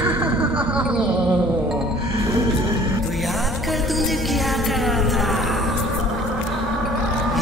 तो याद कर तूने क्या करा था?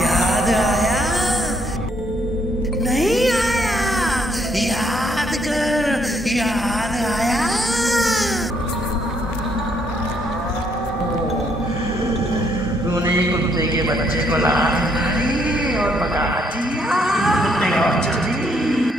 याद आया? नहीं आया। याद कर, याद आया। तूने कुत्ते के बच्चे को लात मारी और पका दिया। कुत्ते नहीं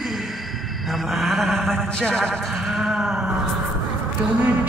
हमारा बच्चा था।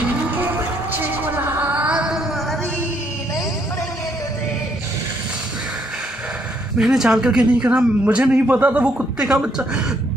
जिनके बच्चे को लात मारी नहीं पड़ेंगे मैंने जान करके नहीं करा मुझे नहीं पता था वो कुत्ते का बच्चा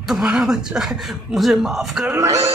तुम्हारा बच्चा है मुझे माफ़ कर नहीं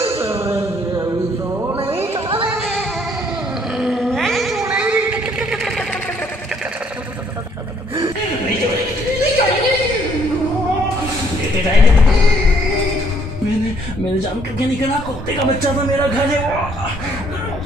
मैंने जान करके नहीं करा कुत्ते का बच्चा था मेरा घर है।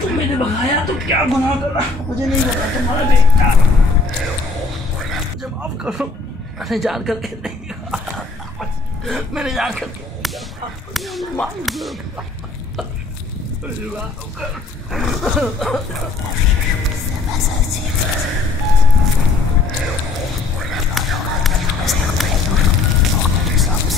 तुम मैंने भगाया तो क्या गुनाह करा मुझे नहीं पता, तुम्हारा बेटा। माफ़ करो। मैंने जान करके नहीं मैंने जान करके नहीं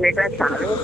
बेटा चालू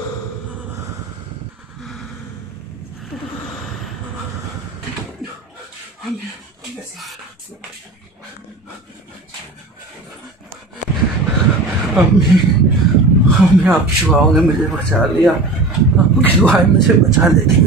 आप दुआओं ने मुझे बचा लिया आपकी दुआएँ मुझे बचा लेगी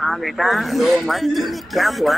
हाँ बेटा क्या हुआ?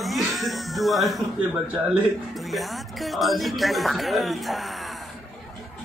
आपकी दुआएँ मुझे बचा ले। याद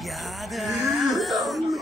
याद चालू